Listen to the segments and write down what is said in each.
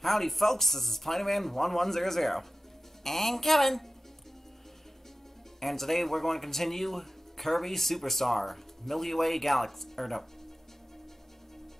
Howdy, folks. This is Planetman 1100. And Kevin. And today we're going to continue Kirby Superstar Milky Way Galaxy. Or no.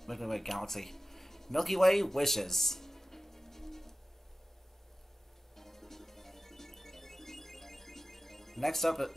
Milky Way Galaxy. Milky Way Wishes. Next up, at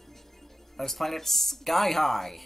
next planet Sky High.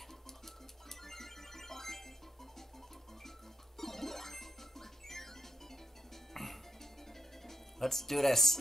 Let's do this.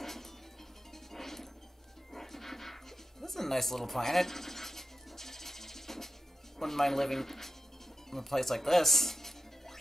This is a nice little planet. Wouldn't mind living in a place like this.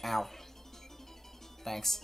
Ow. Thanks.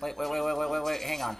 Wait, wait, wait, wait, wait, wait, wait, hang on.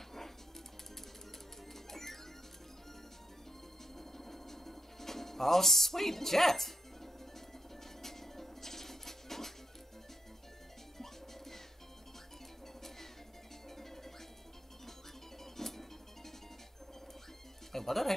Oh, sweet jet!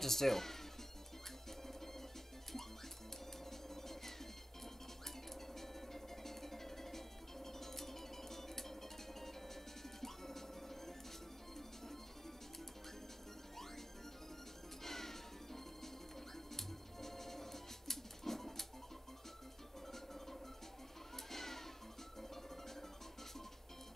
Just do?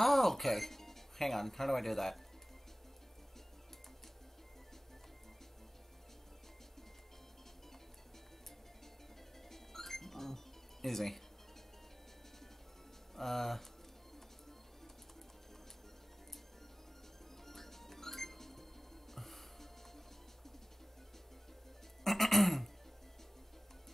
Oh, okay. Hang on, how do I do that?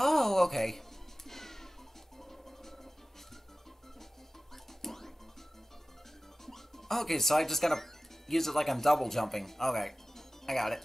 Oh, okay. Okay, so I just gotta use it like I'm double jumping. Okay. I got it.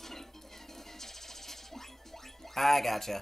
I gotcha.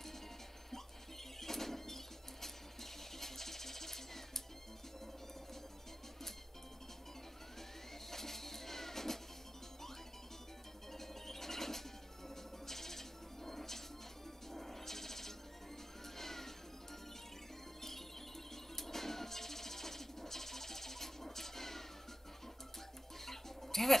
Damn it!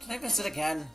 Can I miss it again?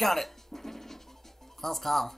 Got it. Close call.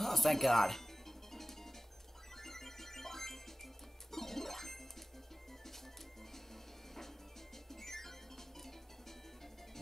Oh, thank God.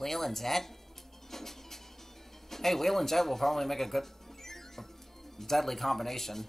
Wheel and Jet? Hey, and Jet will probably make a good, deadly combination.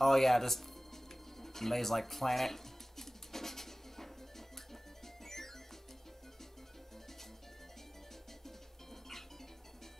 Oh yeah, this maze-like planet.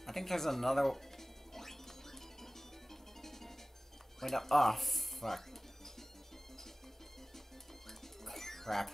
I think there's another... Wait, no. Oh, fuck. Crap.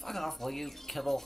Fuck off, will you, Kibble?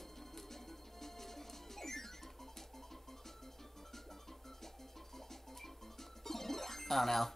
Oh no.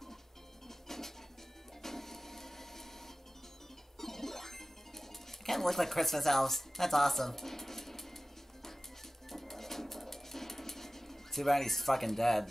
Kind of look like Christmas elves. That's awesome. Too bad he's fucking dead.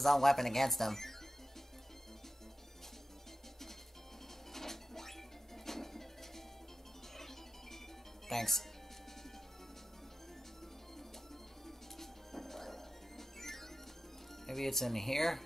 His own weapon against him. Thanks. Maybe it's in here?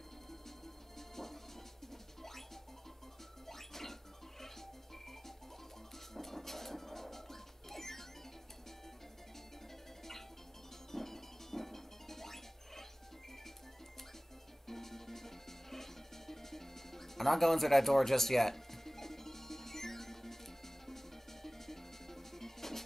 I'm not going through that door just yet.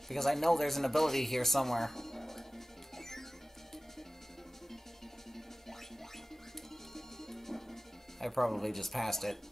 Because I know there's an ability here somewhere. I probably just passed it.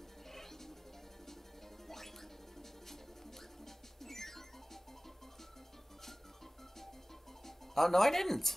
Oh, no I didn't!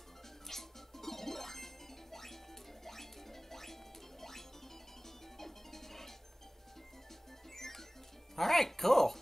Alright, cool.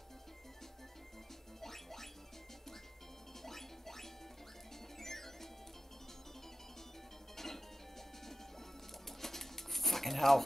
Fucking hell.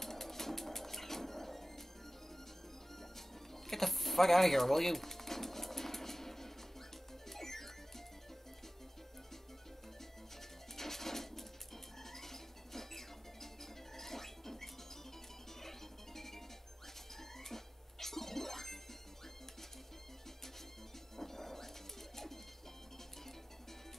Get the fuck out of here, will you?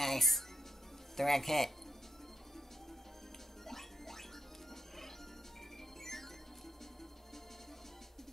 Nice. Direct hit.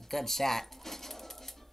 Good shot.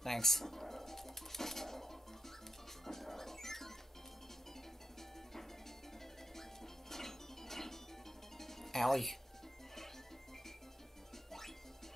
Thanks. Owie.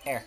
Here.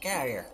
Get out of here.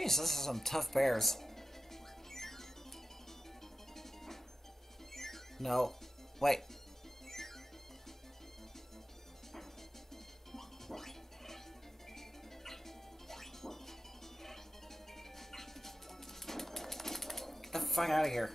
Jeez, this is some tough bears. No. Wait. Get the fuck out of here.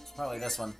It's probably this one.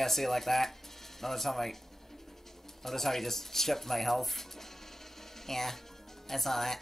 Yeah, see, it like that. Notice how my... Notice how he just chipped my health. Yeah, I saw that.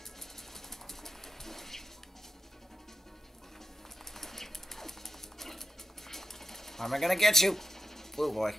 Am I gonna get you? Blue boy.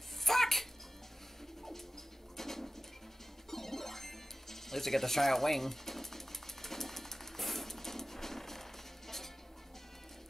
Fuck! At least I get to try a wing.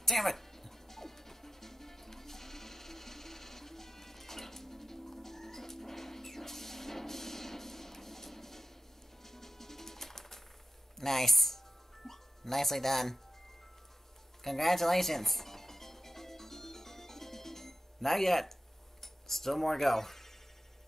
Damn it! Nice. Nicely done. Congratulations. Not yet. Still more go.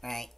Right.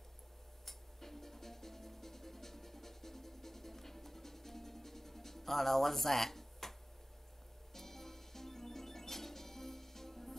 Oh no, what is that?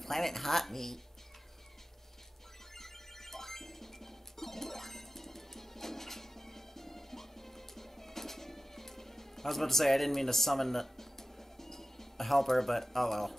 Planet Hotbeat. I was about to say I didn't mean to summon a helper, but oh well.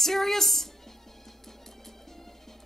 Serious?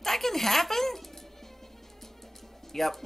That can happen? Yep.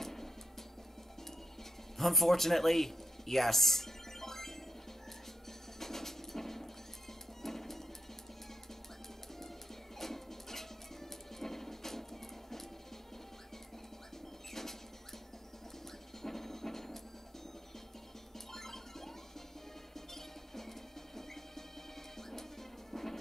Unfortunately, yes.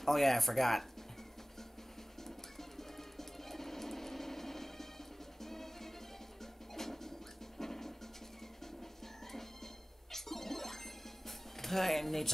Oh yeah, I forgot.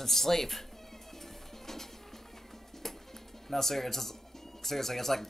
Sleep. No, seriously, it's just, seriously, it's like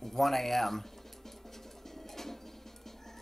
1 a.m.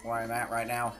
Where I'm at right now.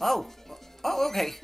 Oh! Oh, okay.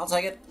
I'll take it.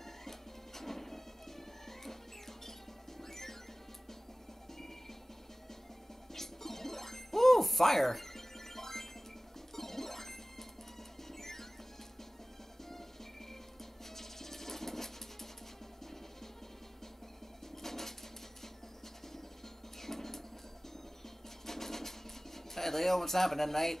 Leo, what's happening, mate?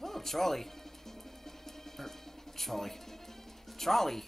Oh, trolley. Er, trolley. Trolley.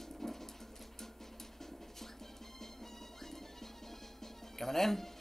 Coming in.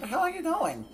Where the hell are you going?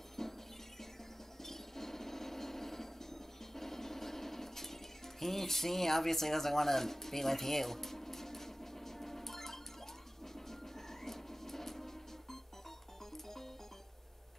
He, she obviously doesn't want to be with you.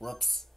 Whoops.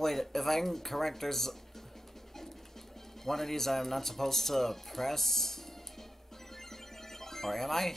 Oh wait, if I'm correct, there's one of these I'm not supposed to press. Or am I?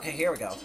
Okay, here we go.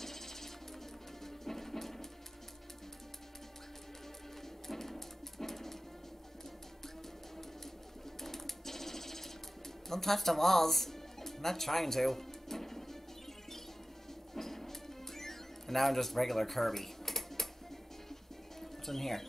Don't touch the walls. I'm not trying to. And now I'm just regular Kirby. What's in here?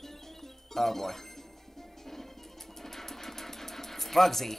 Oh boy. It's Bugzzy.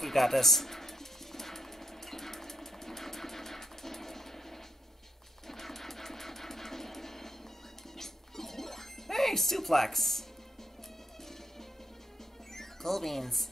We got this. Suplex! Cool beans.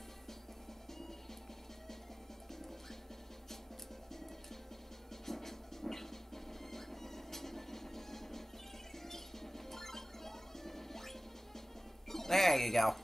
There you go.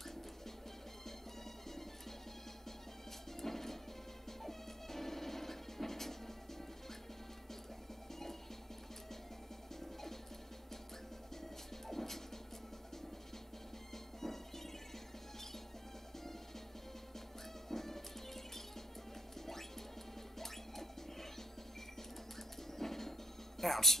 Ouch.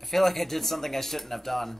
I feel like I did something I shouldn't have done.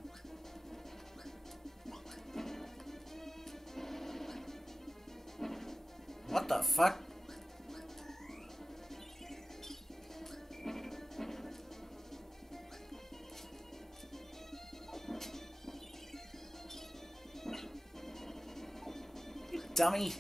Dummy.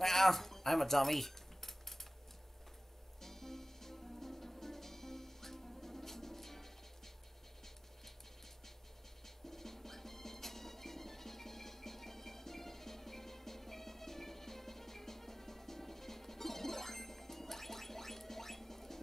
Ah, I'm a dummy.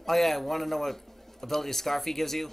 Oh yeah, I want to know what ability Scarfy gives you?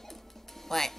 What?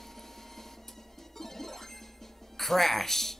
Crash!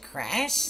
Crash?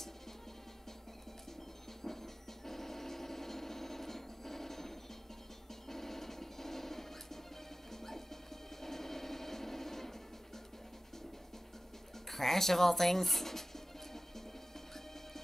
Crash of all things?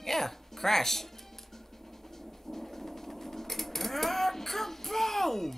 Yeah, Crash. Ah, kaboom!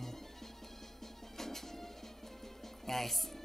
Nice.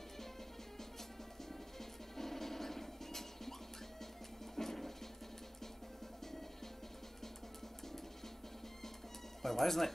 Wait, why isn't it?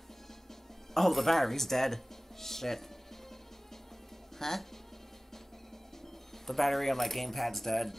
Oh, the battery's dead. Shit. Huh? The battery on my gamepad's dead.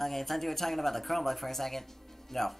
Okay, I thought you were talking about the Chromebook for a second. No.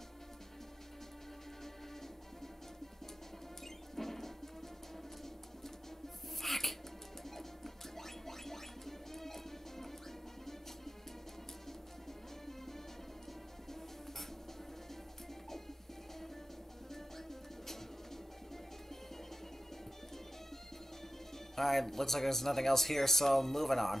Alright, looks like there's nothing else here, so moving on.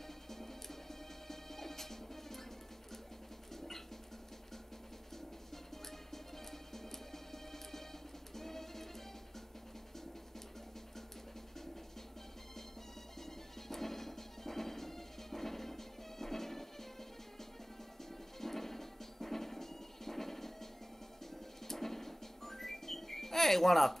Hey, one up.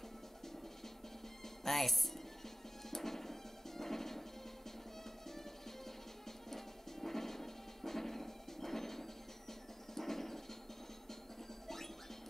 Nice.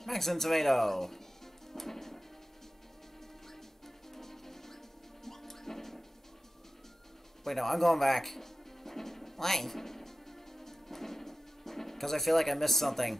Maxim tomato. Wait, no, I'm going back. Why? Because I feel like I missed something.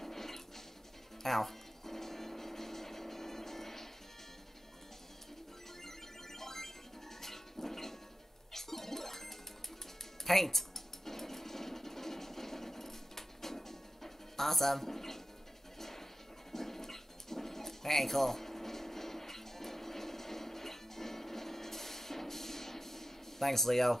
Thanks, Leo.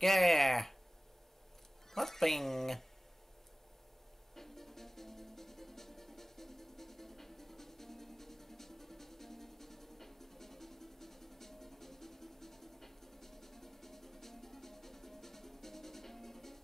Yeah. Hopping.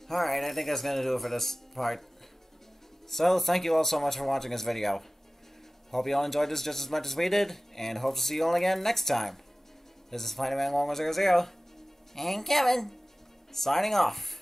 Alright, I think that's gonna do it for this part. So, thank you all so much for watching this video. Hope you all enjoyed this just as much as we did, and hope to see you all again next time. This is Spider-Man 1100, And Kevin. signing off.